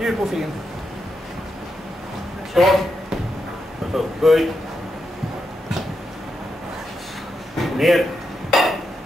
Djup och fin. Så. Böj. Ner.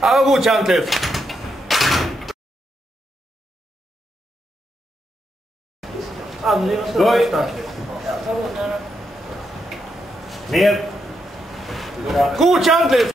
Ja, godkänt lyft. Böj. Ner. Godkänt lyft.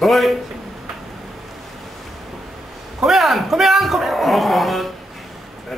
Böj. Kom igen, kom igen, kom igen. Avståndet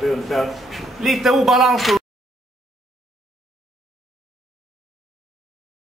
runt beundrat. Lite obalans då.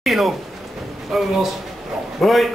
Kilo. Böj.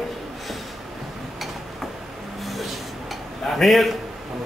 Mer.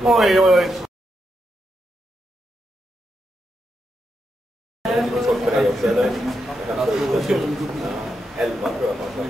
Oj, oj, oj.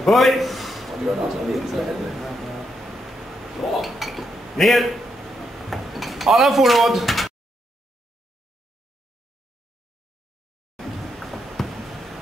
Böj. Ner. Ja, den får råd.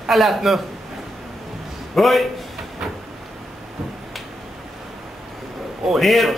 Lätt nu. Böj. Ner.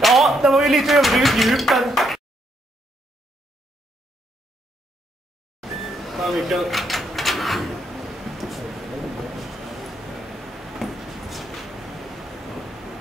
Ja, det var ju lite överdrivet djupt men...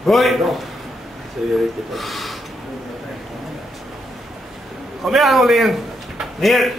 Böj. Kom igen Olin. Ner.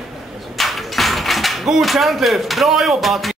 Godkänt lyft. Bra jobbat.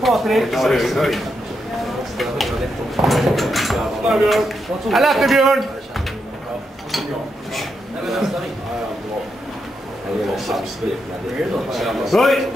Patrik. Är lätt nu Björn. Höj!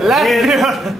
Lätt Björn.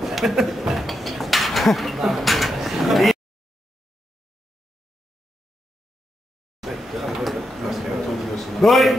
Böj.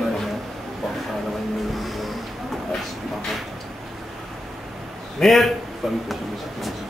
Ner.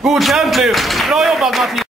Godkänt lyft. Bra jobbat Mattias.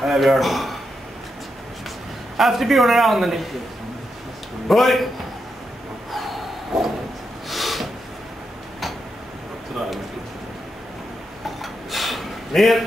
Här Björn. Efter Björn är det Anneli. Böj. Ner.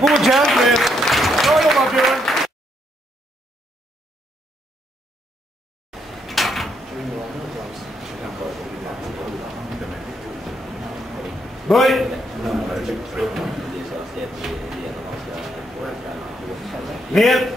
Godkänt lyft. Björn. Böj. Ner.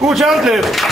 Godkänt lyft.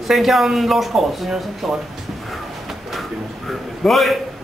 Sen kan Lars Karlsson göra sig klar. Böj.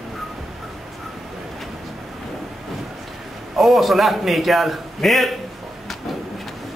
Åh, så lätt Mikael. Ner.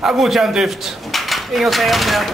Ja, godkänt lyft. Inget att säga om det.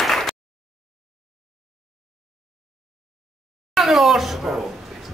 Nu Lars.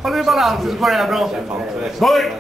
Håller du balansen så går det här bra. Böj.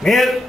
Ner.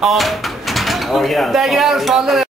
Ja, det är gränsfallet.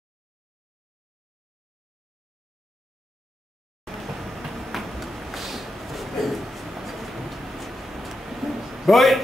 Böj.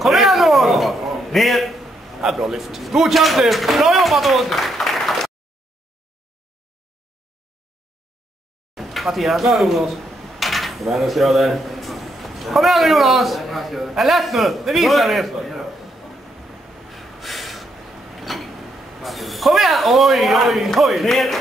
Kom igen då! Ner. Ja, bra lyft. Godkänt lyft. Bra jobbat Odd. Mattias. Bra Jonas. Vänner söder. Kom igen nu Jonas. Är lätt nu. Det visar vi. Kom igen. Oj, oj, oj. Ner.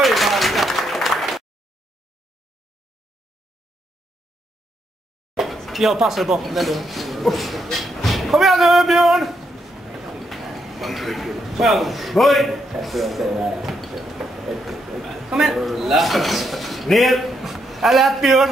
Oj, Jag passar bakom den nu. Kom igen nu Björn. Böj. Kom igen. Ner. Är lätt Björn.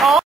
Ja.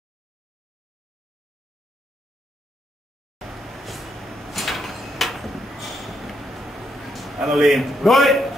Anolin. Böj.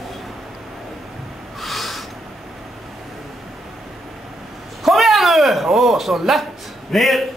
Kom igen nu! Åh, så lätt. Ner.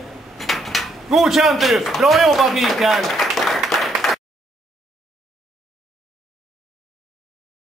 Godkänt lyft. Bra jobbat Mikael.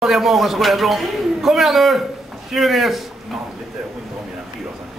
Det är många så går det bra. Kom igen nu! Junis.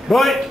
Böj.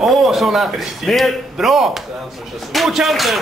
Åh, så lätt. Ner. Bra. Godkänt nu.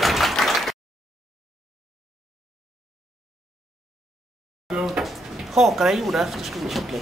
Hakarna är gjorda efter stor tjocklek.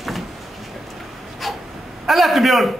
En lättebjörn.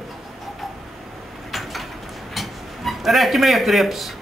Det räcker med ett reps.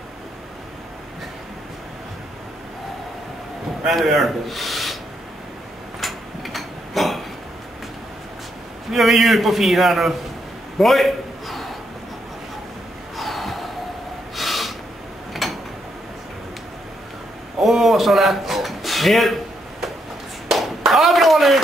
Men hur gör du? Nu gör vi djup och fin här nu. Böj! Åh, så lätt. Ner! Ja, bra nu. Nu.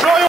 Bra jobbat.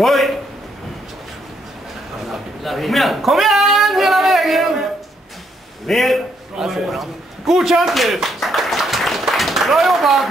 Böj! Kom igen. Kom igen hela vägen. Ner! Godkänt nu. Bra jobbat.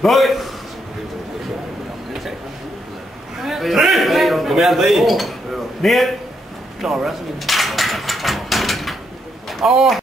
Böj! Kom igen, ta i! Ner! Klarar sig inte. Ja.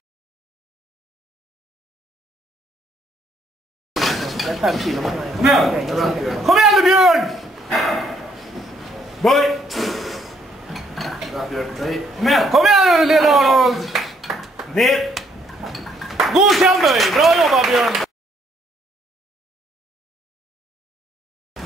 Kom igen! Kom igen nu Björn! Böj! Kom igen, Kom igen nu lilla Arnold! Ner! Godkänd böj! Bra jobbat Björn!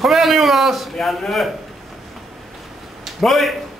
Kom igen nu Jonas! Kom igen nu! Böj!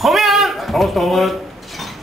Kom igen! Ta stången!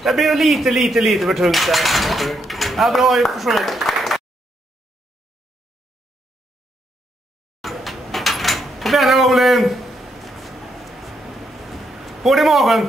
Det blir lite, lite, lite för tungt där. Ja, bra försök. Kom igen nu Olin! Hård i magen!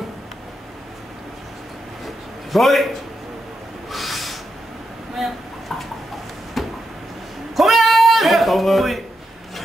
Böj! Kom igen!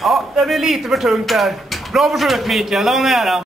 Ja, det blir lite för tungt där. Bra försök Mikael, lång nära.